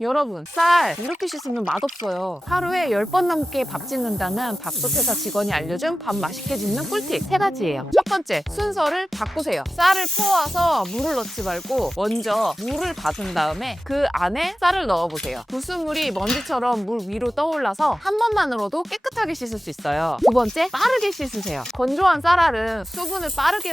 여러분, 쌀 이렇게 씻으면 맛없어요. 하루에 10번 넘게 밥 짓는다는 밥솥회사 직원이 알려준 밥 맛있게 짓는 꿀팁 세 가지예요. 첫 번째, 순서를 바꾸세요. 쌀을 퍼와서 물을 넣지 말고 먼저 물을 받은 다음에 그 안에 쌀을 넣어보세요. 부수물이 먼지처럼 물 위로 떠올라서 한 번만으로도 깨끗하게 씻을 수 있어요. 두 번째, 빠르게 씻으세요. 건조한 쌀알은 수분을 빠르게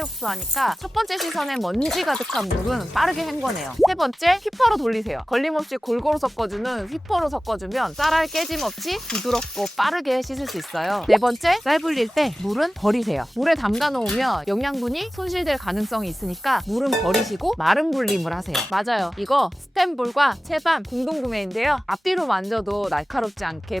흡수하니까 첫 번째 시선에 먼지 가득한 물은 빠르게 헹궈내요. 세 번째, 휘퍼로 돌리세요. 걸림없이 골고루 섞어주는 휘퍼로 섞어주면 쌀알 깨짐 없이 부드럽고 빠르게 씻을 수 있어요. 네 번째, 쌀 불릴 때 물은 버리세요. 물에 담가 놓으면 영양분이 손실될 가능성이 있으니까 물은 버리시고 마른 불림을 하세요. 맞아요. 이거 스텐볼과 채반 공동 구매인데요. 앞뒤로 만져도 날카롭지 않게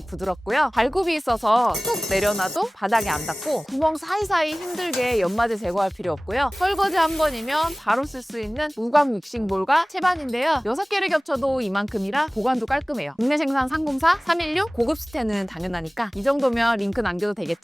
부드럽고요. 발굽이 있어서 뚝 내려놔도 바닥에 안 닿고 구멍 사이사이 힘들게 연마제 제거할 필요 없고요. 설거지 한 번이면 바로 쓸 수 있는 무광 믹싱볼과 채반인데요. 6개를 겹쳐도 이만큼이라 보관도 깔끔해요. 국내 생산 304, 316 고급 스텐은 당연하니까 이 정도면 링크 남겨도 되겠죠?